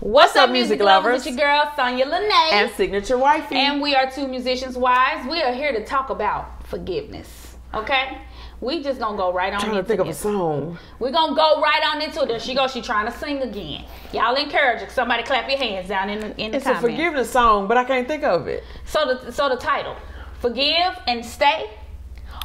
What's up, music lovers? It's your girl, Saunya Liné. And Signature Wifey. And we are two musicians' wives. We are here to talk about forgiveness. Okay? We just gonna go right on trying to think of a song. We're gonna go right on into it. There she goes. She trying to sing again. Y'all encourage her. Somebody clap your hands down in the in the It's a forgiveness song, but I can't think of it. So the so the title, forgive and stay,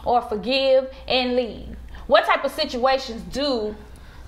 or forgive and leave. What type of situations do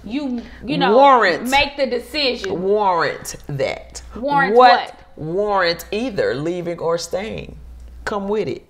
you you know Warrant. make the decision? Warrant that. Warrant what? Warrant either leaving or staying. Come with it.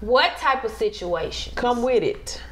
What type of situation? Come with it.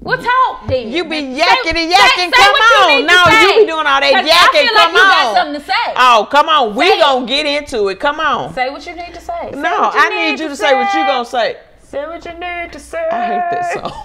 Well, talk then. You be Say- yakking and say- yakking. say Come what you on. need to No, say. you be doing all that yakking. like Come you got on. something to say. Oh, come on. We Say it. gonna get into it. Come on. Say what you need to say. Say No, what I need you to say what you gonna say. Say what you need to say. I hate that song.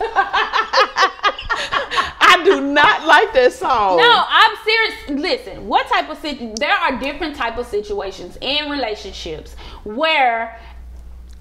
I do not like that song. No, I'm serious. Listen, what type of situ- there are different type of situations in relationships where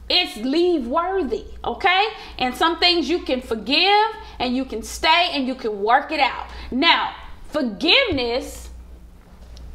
it's leave worthy, okay? And some things you can forgive and you can stay and you can work it out. Now, forgiveness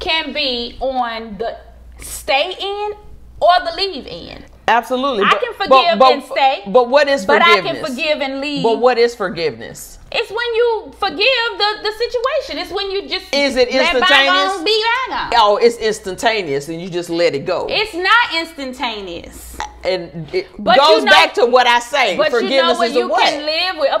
can be on the stay in or the leave in. Absolutely. I but- can but- forgive but- and stay, But what is forgiveness? But I can forgive and leave. But what is forgiveness? It's when you forgive the, the situation. It's when you just Is it instantaneous? Be bygones. Oh, it's instantaneous, and you just let it go. It's not instantaneous. and it But goes you know- back to what I say. But you know Forgiveness what is a you what? can live with a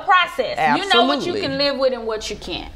process. Absolutely. You know what you can live with and what you can't.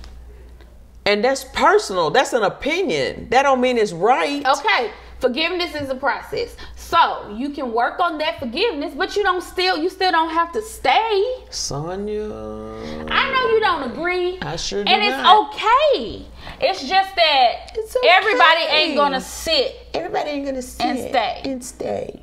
and that's personal. That's an opinion. That don't mean it's right. Okay. Forgiveness is a process. So you can work on that forgiveness, but you don't still you still don't have to stay. Saunya. I know you don't agree. I sure do And it's not. okay. It's just that It's okay. everybody ain't gonna sit Everybody ain't gonna sit And stay. And stay.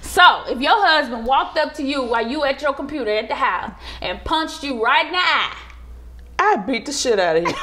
So, if your husband walked up to you while you at your computer at the house and punched you right in the eye, I beat the shit out of him.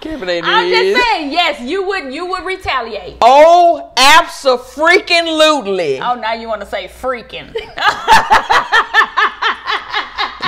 Give it ain't I'm just saying, yes, you would you would retaliate. Oh, absolutely. Oh, now you want to say freaking.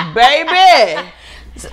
baby.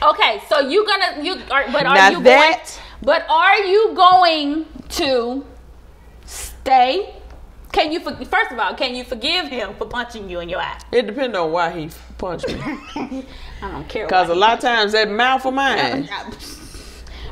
okay, so you gonna you are, but are Now you that- going? But are you going to stay? Can you first of all, can you forgive him for punching you in your eye? It depends on why he punched me. I don't care. Cause a lot of times that mouth of mine.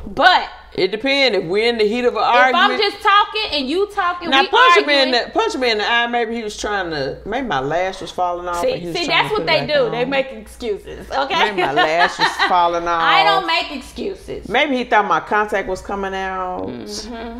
But It depends if we're in the heat of an if argument. If I'm just talking and you talking, now we punch me in the punch me in the eye. Maybe he was trying to. Maybe my lash was falling off. See, see, that's what they do. on. They make excuses. Okay. Maybe my lash was falling off. I don't make excuses. Maybe he thought my contact was coming out. Mm-hmm.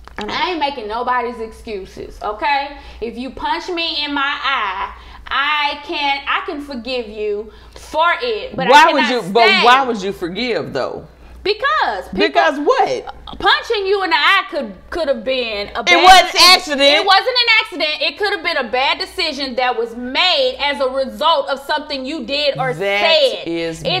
I ain't making nobody's excuses. Okay. If you punch me in my eye, I can I can forgive you for it. But why would you? But why would you forgive though? Because Because what? punching you in the eye could could have been a bad wasn't decision. accident. It wasn't an accident. It could have been a bad decision that was made as a result of something you did or That said. is it's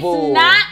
bull. not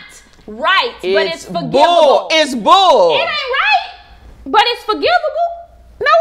right, but it's forgivable. bull. It's bull. it ain't right, but it's forgivable.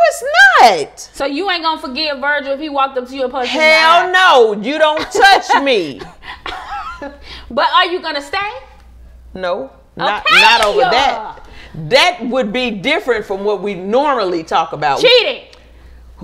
It's not. So you ain't gonna forgive Virgil if he walked up to you and punched you in the Hell no. You don't touch me. But are you gonna stay? No, not Okay. not over that. That would be different from what we normally talk about. Cheating.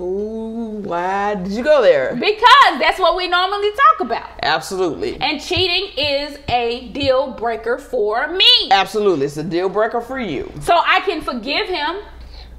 Ooh, why did you go there? Because that's what we normally talk about. Absolutely. And cheating is a deal breaker for me. Absolutely. It's a deal breaker for you. So I can forgive him.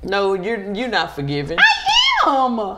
No, you're you're not forgiving. I am.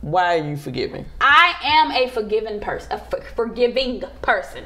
Why are you forgiving? I am a forgiving person, a for- forgiving person.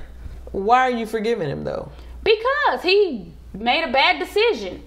Why are you forgiving him though? Because he made a bad decision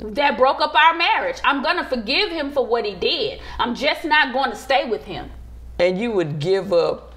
that broke up our marriage. I'm going to forgive him for what he did. I'm just not going to stay with him. And you would give up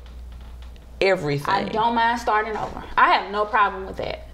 everything. I don't mind starting over. I have no problem with that.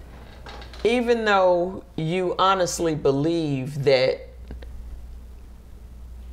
Even though you honestly believe that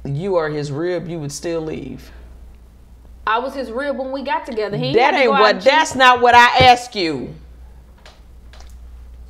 you are his rib, you would still leave. I was his rib when we got together. He That ain't what that's not what I ask you.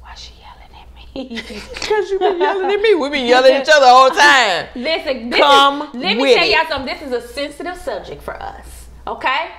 Why she yelling at me? Because you been yelling at me. We been yelling at each other all the time. Listen, this Come is, let me tell y'all something. This is a sensitive subject for us. Okay?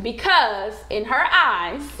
Because in her eyes,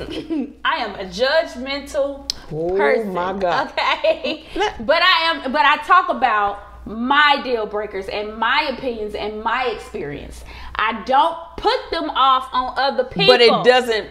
I am a judgmental Oh, person. my God. Okay. But I am but I talk about my deal breakers and my opinions and my experience. I don't put them off on other people. But it doesn't.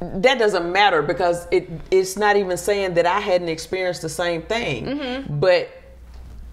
That doesn't matter because it it's not even saying that I hadn't experienced the same thing. Mm-hmm. But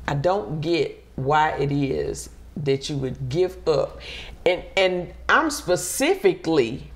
I don't get why it is that you would give up, and and I'm specifically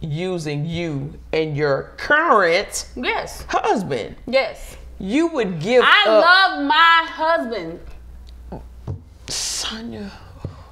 using you and your current Yes. husband. Yes. You would give up. I up. love my husband. Saunya,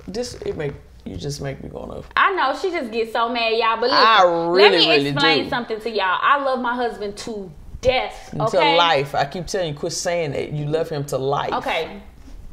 this it make you just make me go to. I know she just gets so mad, y'all. But listen, I let me really explain do. something to y'all. I love my husband to death. To life. I keep telling you, quit saying that. You love him to life. Okay.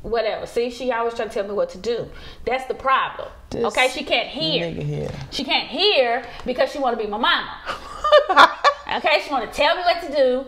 Whatever. See, she always trying to tell me what to do. That's the problem. This okay, she can't hear. Nigga here. She can't hear because she want to be my mama. Okay, she want to tell me what to do.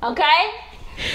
Okay.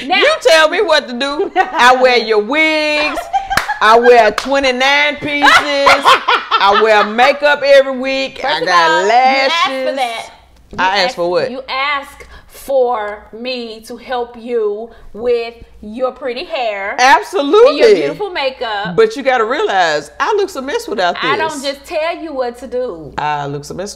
Now, You tell me what to do. I wear your wigs. I wear 29 pieces. I wear makeup every week. I first of got all, lashes. You asked for that. You I asked for what? You ask for me to help you with your pretty hair and Absolutely. your beautiful makeup. But you got to realize, I look a mess without this. I don't just tell you what to do. I look a mess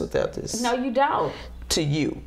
without this. No, you don't. To you.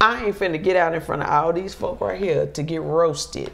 I ain't finna get out in front of all these folk right here to get roasted.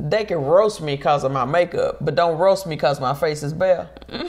They can roast me because of my makeup, but don't roast me because my face is bare.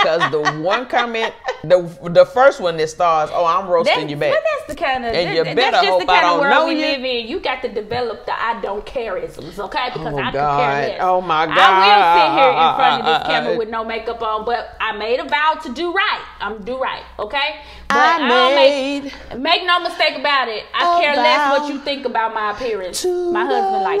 Because the one comment, the the first one that starts, oh, I'm roasting That's, you but back. that's the kind of And that- you that's just the kind of don't world we you. live in. You got to develop the I don't careisms, okay? Because Oh, I God. care less. Oh, my God! I will sit here in front of this Uh, uh, camera uh. with no makeup on, but I made a vow to do right. I'm do right, okay? But I made make, make no mistake about it. I care less what you think about my appearance. My husband like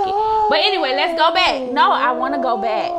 it. But anyway, let's go back. No, I want to go back.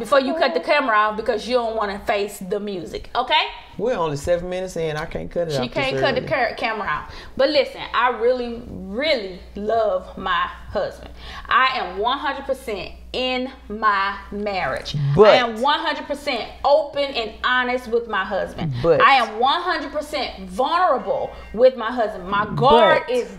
Before you cut the camera off because you don't want to face the music, okay? We're only seven minutes in. I can't cut it She off. can't cut the early. camera out. But listen, I really, really love my husband. I am 100% in my marriage. But- I am 100% open and honest with my husband. But- I am 100% vulnerable with my husband. My guard But- is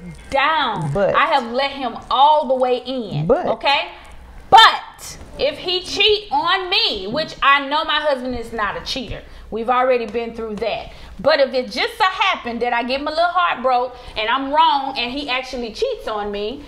down. But- I have let him all the way in. But- okay? But if he cheat on me, which I know my husband is not a cheater, we've already been through that. But if it just so happened that I give him a little heart broke and I'm wrong and he actually cheats on me,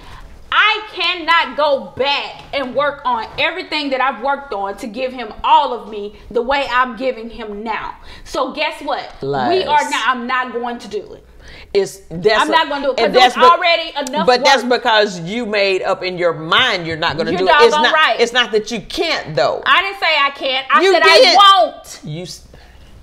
I cannot go back and work on everything that I've worked on to give him all of me the way I'm giving him now. So guess what? We are not. I'm not going to do it. It's that's I'm not gonna do it, 'cause and there's that's already enough But that's because you made up in your mind you're not gonna do it. It's not. right. It's not that you can't though. I didn't say I can't. I You said did. I won't. you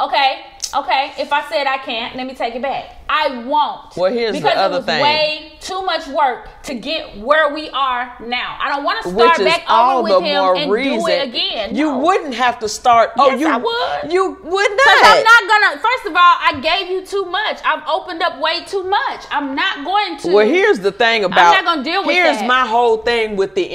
Okay, okay. If I said I can't, let me take it back. I won't. Well, here's the because other it was thing. way too much work to get where we are now. I don't want to which start is back all over the with him and reason do it again. you No. wouldn't have to start. Oh, Yes, you I would. You would not. Because I'm not gonna. First of all, I gave you too much. I've opened up way too much. I'm not going to. Well, here's the thing about. I'm not gonna deal with Here's that. my whole thing with the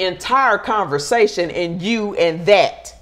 entire conversation and you and that.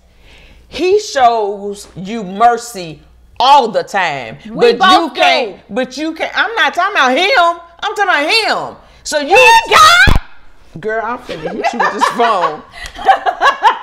He shows you mercy all the time, We but both you do. can't. But you can't. I'm not talking about him. I'm talking about him. So you got. Girl, I'm finna hit you with this phone.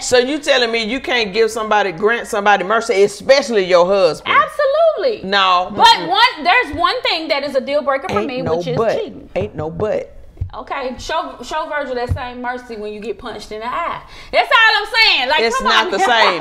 So you telling me you can't give somebody grant somebody mercy, especially your husband? Absolutely. No, But mm-mm. one, there's one thing that is a deal breaker for ain't me, no which is but. cheating. Ain't no but. Okay, show show Virgil that same mercy when you get punched in the eye. That's all I'm saying. Like, It's not on. the same.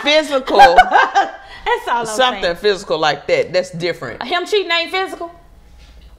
Physical, That's all I'm something saying. physical like that. That's different. Him cheating ain't physical.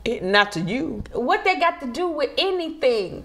It, not to you. What they got to do with anything?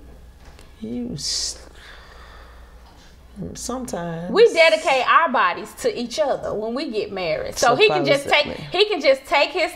You. Sometimes We dedicate our bodies to each other when we get married. So he can just take Supposedly. he can just take his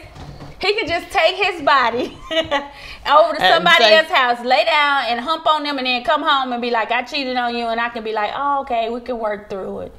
he can just take his body over to somebody else's house, lay down and hump on them, and then come home and be like, "I cheated on you," and I can be like, "Oh, okay, we can work through it."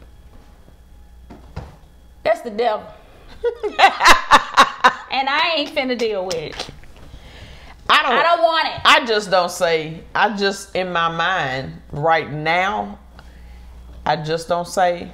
That's the devil, and I ain't finna deal with it. I don't. I don't want it. I just don't say. I just in my mind right now. I just don't say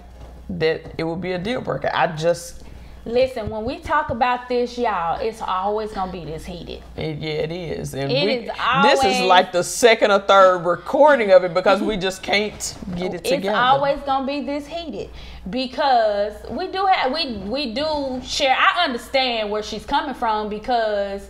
that it would be a deal breaker. I just Listen, when we talk about this, y'all, it's always gonna be this heated. It, yeah, it is. And It we, is this is like the second or third recording of it because we just can't get it together. It's always gonna be this heated because we do have we we do share. I understand where she's coming from because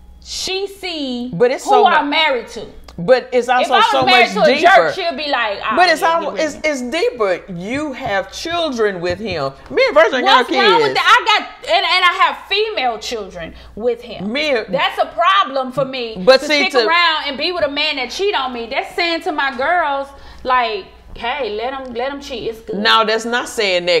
she see But it's who so I'm married to. But it's If also I was so married much to a deeper. jerk, she'll be like, oh, but it's yeah, all it's, it's deeper. You have children with him. Me and Virgil got What's wrong with kids. that? I got and, and I have female children with him. Me That's a problem for me. But to see, stick to- around and be with a man that cheat on me. That's saying to my girls, like, hey, let them let them cheat. It's good. Now that's not saying that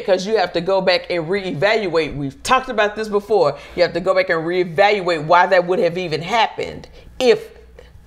because you have to go back and reevaluate. We've talked about this before. You have to go back and reevaluate why that would have even happened if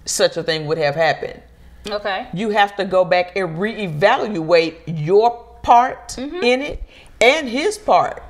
such a thing would have happened. Okay. You have to go back and reevaluate your part Mm-hmm. in it and his part.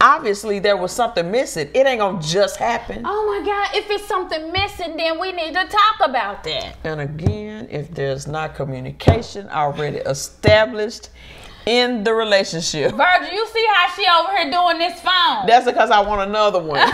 Obviously, there was something missing. It ain't gonna just happen. Oh my God! If it's something missing, then we need to talk about that. And again, if there's not communication already established in the relationship, Virgil, you see how she over here doing this phone? that's because I want another one.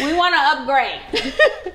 we want to upgrade.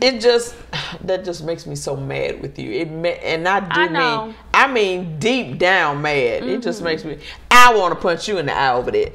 it just that just makes me so mad with you. It and I do I know. Mm-hmm. mean I mean deep down mad. It just makes me I want to punch you in the eye over that.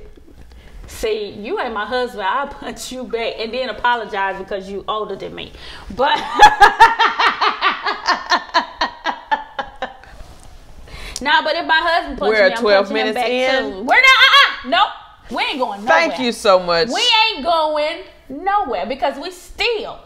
See, you ain't my husband. I'll punch you back and then apologize because you older than me. But nah, but if my husband punch We're me, I'm 12 punching him minutes back in. too. We're not. Uh-uh. Nope. We ain't going nowhere. Thank you so much. We ain't going nowhere because we still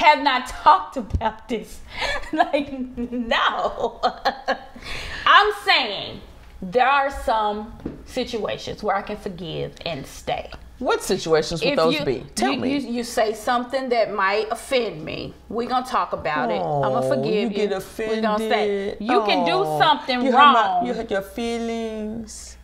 have not talked about this. like, no. I'm saying there are some situations where I can forgive and stay. what situations would If those you, be? Tell you, me. You, you say something that might offend me. We're going to talk about it. I'm Oh, going to forgive you. You get offended. We're going to say, you can do Oh, something you wrong. my- you hurt your feelings.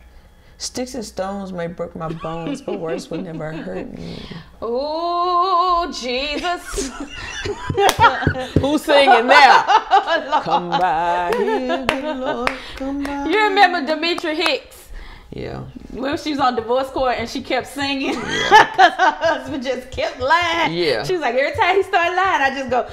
Sticks and stones may break my bones, but words will never hurt me. Ooh, Jesus. Who's singing now? come by here, good Lord, come by. You remember Demetra Hicks Yeah. when she was on divorce court and she kept singing because her husband just kept lying. Yeah. She was like, every time he started lying, I just go,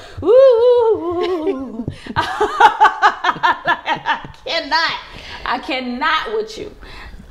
ooh. I cannot. I cannot with you.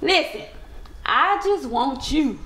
Listen, I just want you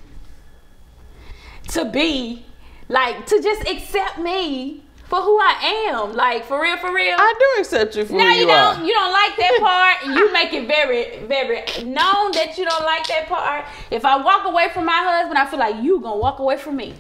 to be like to just accept me for who I am. Like for real, for real. I do accept you for No, who you, you, don't. are. You don't like that part, you make it very, very known that you don't like that part. If I walk away from my husband, I feel like you gonna walk away from me.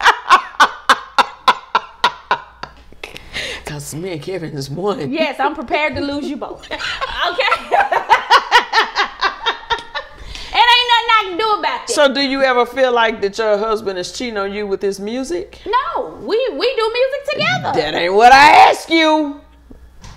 Cause me and Kevin is one. Yes, I'm prepared to lose you both. Okay. it ain't nothing I can do about that. So do you ever feel like that your husband is cheating on you with his music? no, we we do music together. That ain't what I ask you.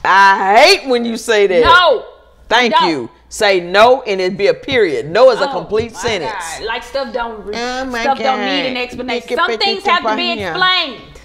I hate when you say that. no. Thank don't. you. Say no and it'd be a period. No is a Oh, complete my sentence. God. Like stuff don't Oh, my stuff don't need an explanation. Pick Some it, things have to be explained.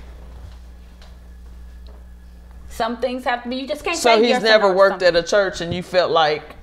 Some things have to be. You just can't So he's never worked at a church and you felt like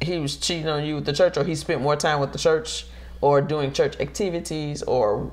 he was cheating on you with the church or he spent more time with the church or doing church activities or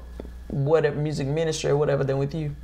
whatever music ministry or whatever than with you.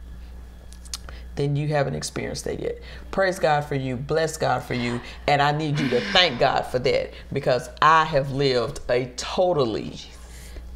Then you haven't experienced that yet. Praise God for you. Bless God for you. And I need you to thank God for that because I have lived a totally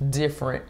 different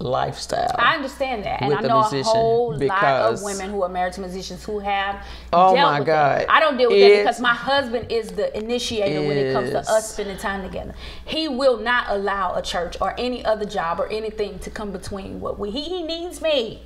lifestyle. I understand that, and I know a whole lot of women who are married to musicians who have. Oh my with that. God. I don't deal with that because my husband is the initiator when it comes to us spending time together. He will not allow a church or any other job or anything to come between what we. He, he needs me,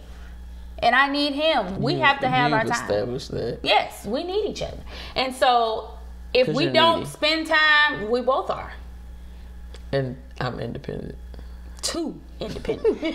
and I need him. We have to have our time. established that. Yes, we need each other, and so if we don't needy. spend time, we both are And I'm independent. too independent.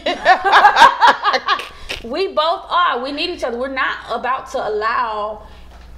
we both are. We need each other. We're not about to allow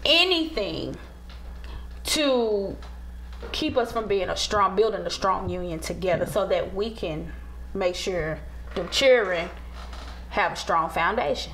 anything to keep us from being a strong, building a strong union together, so that we can make sure the children have a strong foundation.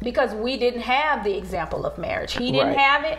Because we didn't have the example of marriage. He didn't Right. have it.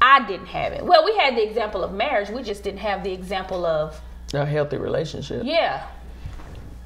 I didn't have it. Well, we had the example of marriage. We just didn't have the example of A healthy relationship. yeah.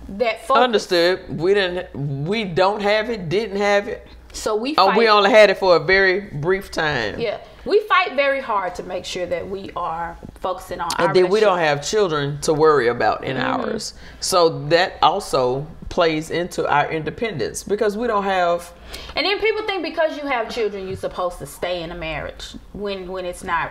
That focus. Understood. We didn't. We don't have it. Didn't have it. So we Oh, we only had it for a very brief time. yeah, we fight very hard to make sure that we are focusing on our And then we don't have children to worry about in Mm-hmm. ours. So that also plays into our independence because we don't have And then people think because you have children, you're supposed to stay in a marriage when when it's not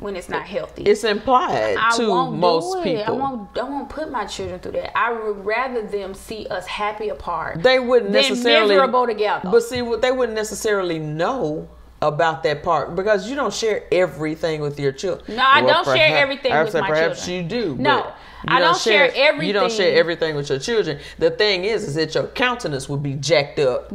when it's not healthy. it's implied I to won't most do it. people. I won't. I won't put my children through that. I would rather them see us happy apart. they wouldn't necessarily miserable together. But see, what they wouldn't necessarily know about that part because you don't share everything with your children. No, I don't share everything with my perhaps children. you do. No, you I don't share everything. You don't share everything. everything with your children. The thing is, is that your countenance would be jacked up.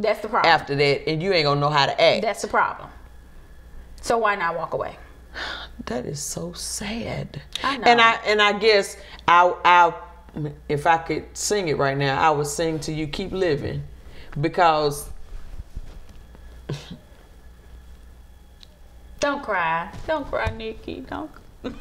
That's the problem. After that, and you ain't gonna know how to act. That's the problem. So why not walk away? That is so sad. I know. And I and I guess I I if I could sing it right now, I would sing to you keep living because Don't cry. Don't cry, Nikki. Don't.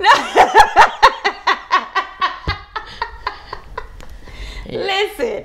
Listen.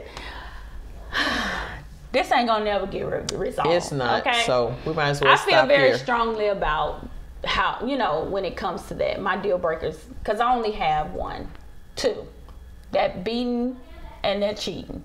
Ain't gonna never get re- resolved. it's not. Okay. So we might as well I feel very here. strongly about how you know when it comes to that my deal breakers because I only have one, two, that beating and that cheating.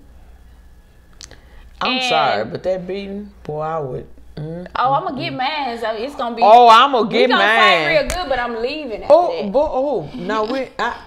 I'm and- sorry, but that beating, boy, I would. mm. Oh, I'm gonna get mad. So it's gonna be. Oh, I'm gonna we get gonna mad. fight real good, but I'm leaving. Oh, that. oh, now we. I,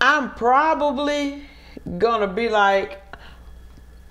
I'm probably gonna be like,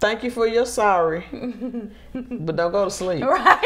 thank you for your sorry, but don't go to sleep. right?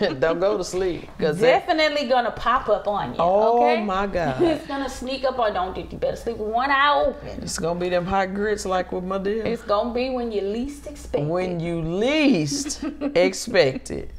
don't go to sleep because that. Definitely gonna pop up on you. Oh okay? my God. it's gonna sneak up on. Don't you better sleep with one eye open. It's gonna be them hot grits like with my dear. It's gonna be when you least expect when it. you least expect it.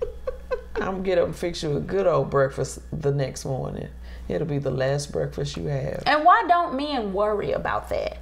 I'm gonna get up and fix you a good old breakfast the next morning. It'll be the last breakfast you have. And why don't men worry about that?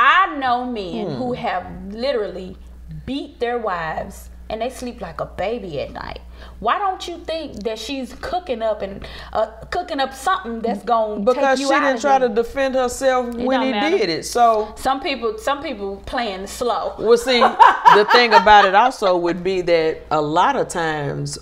I know men who Hmm. have literally beat their wives and they sleep like a baby at night. Why don't you think that she's cooking up and uh, cooking up something that's going to Because she didn't try to defend herself when he matter. did it. So, Some people, some people playing slow. well, see, the thing about it also would be that a lot of times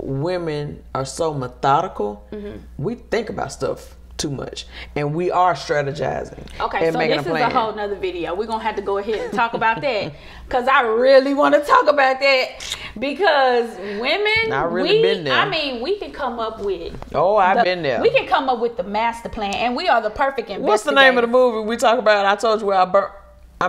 women are so methodical. Mm-hmm. We think about stuff too much, and we are strategizing. Okay, so this a is a whole nother video. We're gonna have to go ahead and talk about that because I really want to talk about that because women, I really we, been there. I mean, we can come up with. Oh, I've the- been there. We can come up with the master plan, and we are the perfect. What's the name of the movie we talk about? I told you where I burnt. I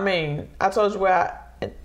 mean, I told you where I.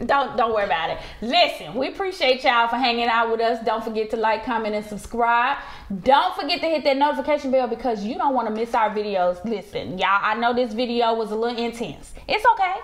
Don't don't worry about it. Listen, we appreciate y'all for hanging out with us. Don't forget to like, comment, and subscribe. Don't forget to hit that notification bell because you don't want to miss our videos. Listen, y'all, I know this video was a little intense. It's okay.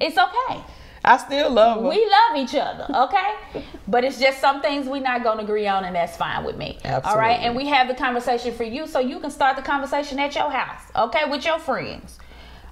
It's okay. I still love her. We love each other, okay? but it's just some things we're not going to agree on, and that's fine with me. Absolutely. All right? And we have the conversation for you so you can start the conversation at your house, okay? With your friends.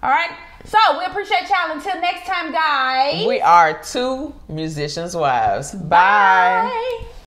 All right? So we appreciate y'all. Until next time, guys. we are two musicians' wives. Bye. Bye.